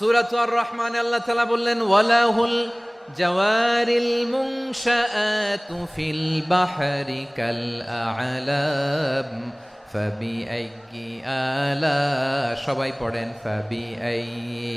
সূরাত রহমান আল্লাহ তাআলা বললেন, ওয়ালাহুল জাওয়ারিল মুনশাআতু ফিল বাহরি কাল আ'লাম ফাবিআইয়ি আলা সবাই পড়েন ফাবিআইয়ি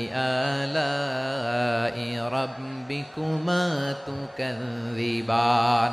আলাই রাব্বিকুমা তুকাযিবান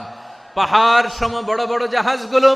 পাহাড় সম বড় বড় জাহাজগুলো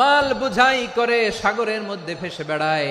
মাল বুঝাই করে সাগরের মধ্যে ভেসে বেড়ায়।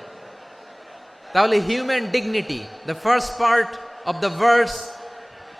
তাহলে human dignity the first part of the verse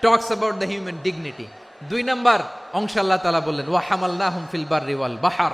talks about the human dignity দুই নম্বর, অংশ আল্লাহ তালা বললেন ওয়া হামাল্লাহুম ফিল বাররি ওয়াল বাহার।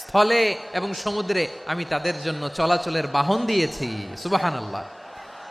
স্থলে এবং সমুদ্রে আমি তাদের জন্য চলাচলের বাহন দিয়েছি সুবাহান আল্লাহ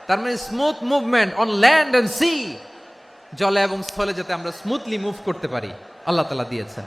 তার মানে smooth movement on land and sea জলে এবং স্থলে যাতে আমরা স্মুথলি মুভ করতে পারি, আল্লাহ তালা দিয়েছেন।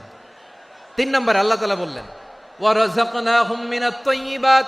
তিন নম্বর, আল্লাহ তালা বললেন ওয়ারাযাকনাহুম মিনাত তাইয়্যিবাত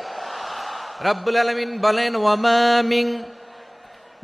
রাব্বুল আলামিন বলেন ওয়ামামিং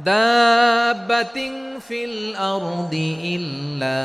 দাব্বাতিন ফিল আরদি ইল্লা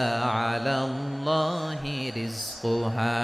আলাল্লাহি রিজকুহা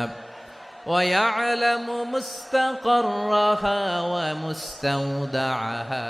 ويعلم مستقرها ومستودعها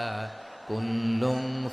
كل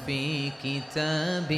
في كتاب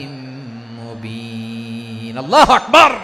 مبين الله أكبر